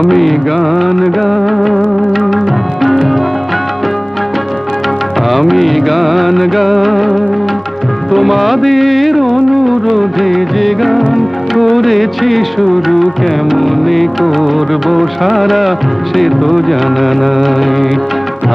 আমি গান গাই। আমি গান গাই। তোমাদের অনুরোধে যে গান করেছি, শুরু কেমনে করব সারা সে তো জানা নাই।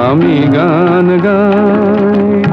আমি গান গাই।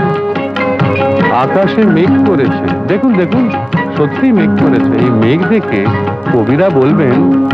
আকাশে মেঘ করেছে। দেখুন দেখুন সত্যি মেঘ করেছে। এই মেঘ দেখে কবিরা বলবেন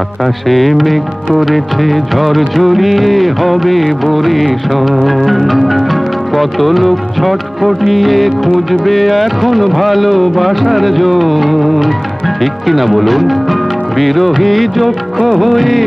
আকাশে মেঘ করেছে, ঝড় ঝরিয়ে হবে বরিশন কত লোক ছটফটিয়ে খুঁজবে এখন ভালোবাসার জন ঠিক কিনা বলুন? বিরোহী যক্ষ হয়ে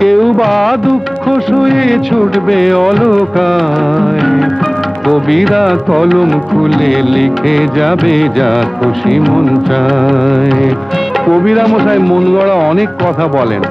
কেউ বা দুঃখ শুয়ে ছুটবে অলকায়। কবিরা কলম খুলে লিখে যাবে যা খুশি মন চায়। কবিরা মশাই মন গড়া অনেক কথা বলেন।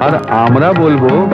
আর আমরা বলব,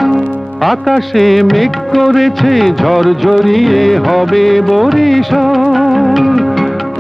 আকাশে মেঘ করেছে ঝরঝরিয়ে হবে বরিশন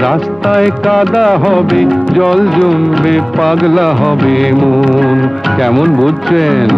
রাস্তায় কাদা হবে, জল জমবে, পাগলা হবে মন। কেমন বুঝছেন?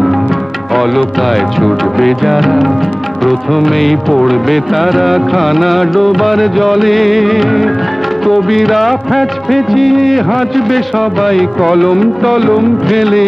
অলকায় ছুটবে যারা, প্রথমেই পড়বে তারা, খানা ডোবার জলে। কবিরা ফ্যাচ ফেঁচিয়ে হাঁচবে সবাই, কলম টলম ফেলে।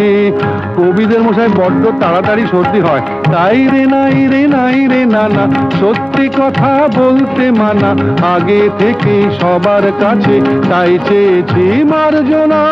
কবিদের মশাই, বড্ড তাড়াতাড়ি সর্দি হয়। তাই রে নাই রে নাই রে না না সত্যি কথা বলতে মানা। আগে থেকে সবার কাছে তাই চেয়েছি মার্জনা।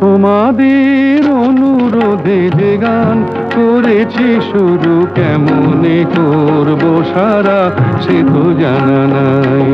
তোমাদের অনুরোধে যে গান করেছি শুরু কেমনে করব সারা, সে তো জানা নাই।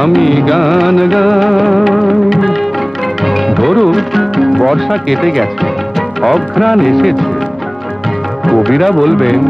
আমি গান গাই। ধরুন, বর্ষা কেটে গেছে, অঘ্রাণ এসেছে। কবিরা বলবেন,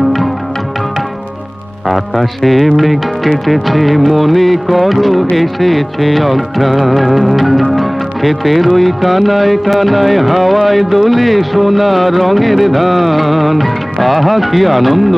আকাশে মেঘ কেটেছে, মনে করো এসেছে অঘ্রাণ। ক্ষেতের ওই কানায় কানায় হাওয়ায় দোলে সোনা রঙের ধান। আহা, কি আনন্দ!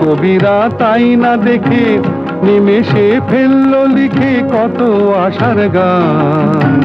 কবিরা তাই না দেখে নিমেষে ফেলল, লিখে কত আশার গান।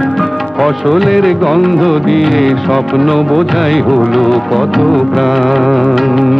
ফসলের গন্ধ দিয়ে স্বপ্ন বোঝাই হলো কত প্রাণ।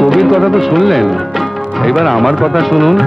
কবির কথা তো শুনলেন। এবার আমার কথা শুনুন।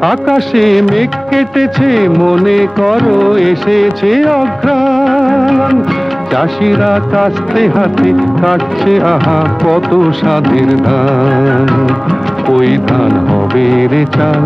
আকাশে মেঘ কেটেছে, মনে করো এসেছে অঘ্রাণ। চাষিরা কাস্তে হাতে কাটছে, আহা, কত স্বাদের ধান। ওই ধান হবে রে চাল,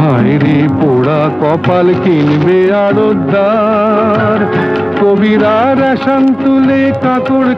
হায় রে পোড়া কপাল, কিনবে আড়দার কবিরা রেশন তুলে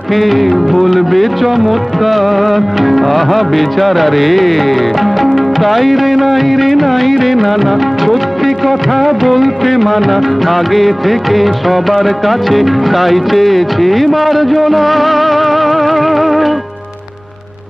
খেয়ে বলবে চমৎকার, আহা, বেচারা রে। তাই রে নাই রে নাই রে নানা, সত্যি কথা বলতে মানা। আগে থেকে সবার কাছে তাই চেয়েছি মার্জনা।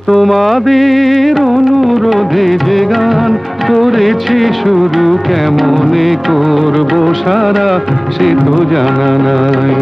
তোমাদের অনুরোধে যে গান করেছি শুরু কেমনে করব সারা, সে তো জানা নাই।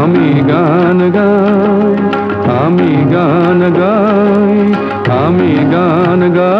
আমি গান গাই, আমি গান গাই, আমি গান গাই।